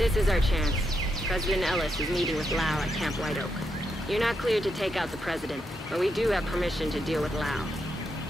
This is our chance. President Ellis is meeting with Lau at Camp White Oak. You're not cleared to take out the president, but we do have permission to deal with Lau.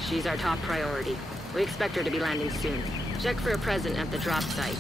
She's our top priority. We expect her to be landing soon. Check for a present at the drop site.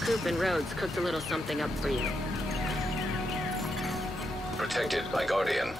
Coop and Rhodes cooked a little something up for you. Protected by Guardian.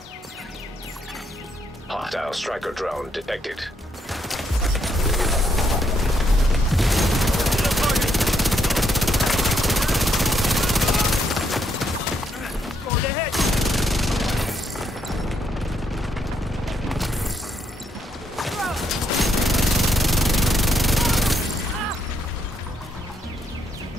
Hostile striker drone detected.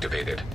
System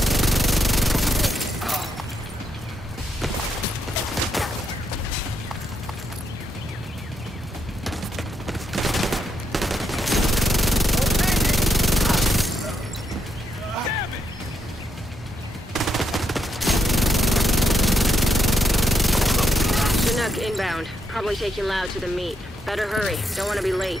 Probably taking Lau to the meet. Better hurry. Don't want to be late.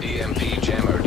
EMP jammer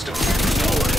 System restored.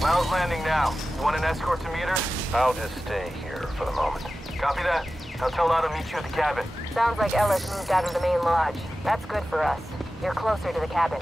Lau's landing now. You want an escort to meet her? I'll just stay here for the moment. Copy that. I'll tell Lau to meet you at the cabin. Sounds like Ellis moved out of the main lodge. That's good for us. You're closer to the cabin.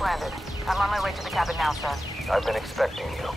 Just landed. I'm on my way to the cabin now, sir. I've been expecting you.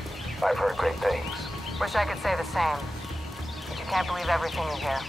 I've heard great things. Wish I could say the same. But you can't believe everything you hear.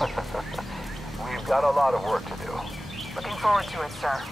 We've got a lot of work to do. Looking forward to it, sir.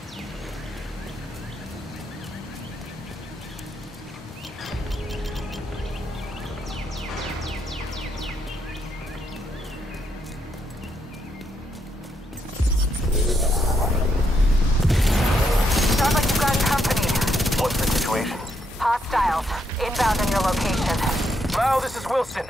is Wilson.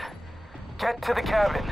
Get to the cabin.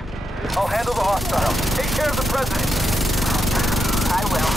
I'll handle the hostile. Take care of the president. I will.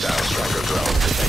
Down, Striker 12.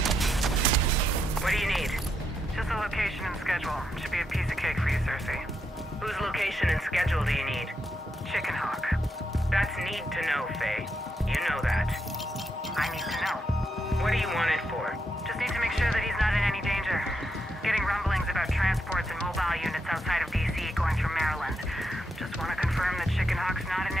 Confirm Hawk's not in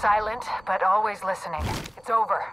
Silent, but always listening. It's over.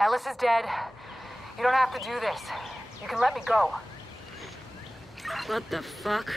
Ellis is dead. You don't have to do this. You can let me go. What the fuck?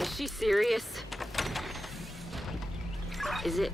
Is she serious? Is it...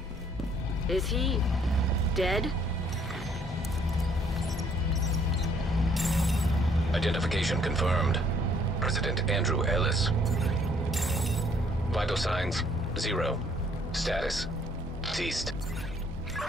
Is he... dead? Identification confirmed. President Andrew Ellis. Vital signs, zero. Status, deceased.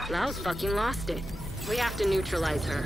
Lau's fucking lost it. We have to neutralize her.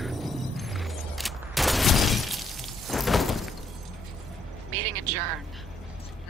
Meeting adjourned,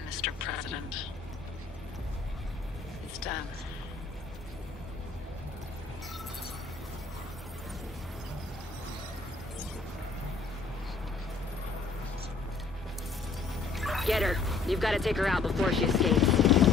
Mr. President. It's done. Get her. You've got to take her out before she escapes.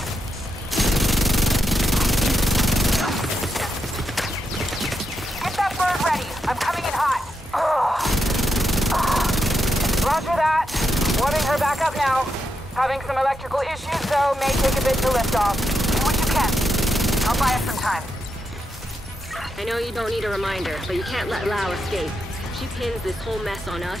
Don't need a reminder, but you can't let Lau escape. If she pins this whole mess on us,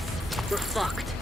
we're fucked.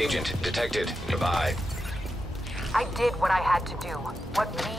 Agent detected. Nearby. I did what I had to do. What we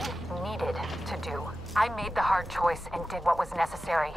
needed to do. I made the hard choice and did what was necessary.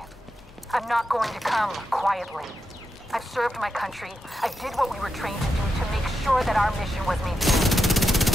I'm not going to come quietly. I've served my country. I did what we were trained to do to make sure that our mission was maintained.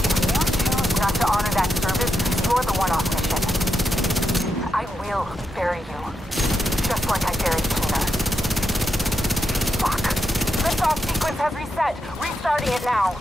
If you choose not to honor that service, you're the one off mission. I will bury you. Just like I buried Tina. Fuck. Liftoff sequence has reset. Restarting it now.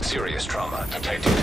Serious trauma detected.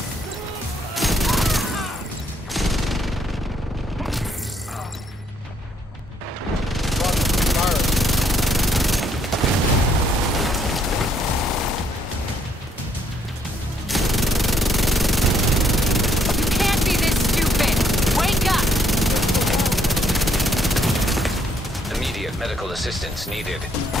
Needed.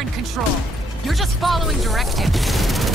You're in control. You're just following directives.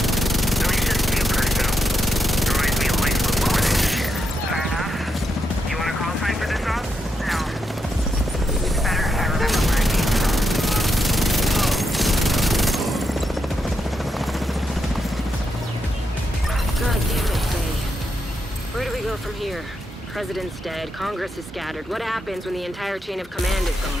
From here? President's dead, Congress is scattered. What happens when the entire chain of command is gone?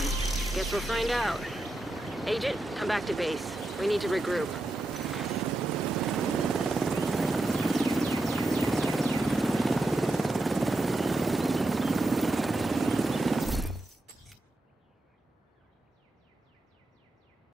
Guess we'll find out. Agent, come back to base. We need to regroup.